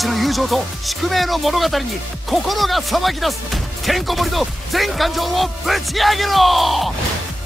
ちの友情と宿命の物語に心が騒ぎ出す。てんこ盛りの全感情をぶち上げろ！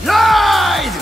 ライド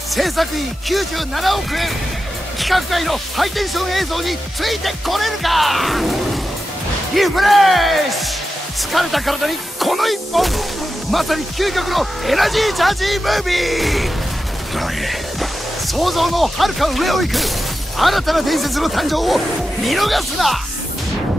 制作費97億円！規格外のハイテンション映像についてこれるか！リフレッシュ！疲れた体にこの一本！まさに究極のエナジーチャージムービー！想像のはるか上を行く新たな伝説の誕生を見逃すな。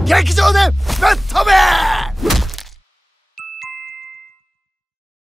劇場でぶっ飛べ。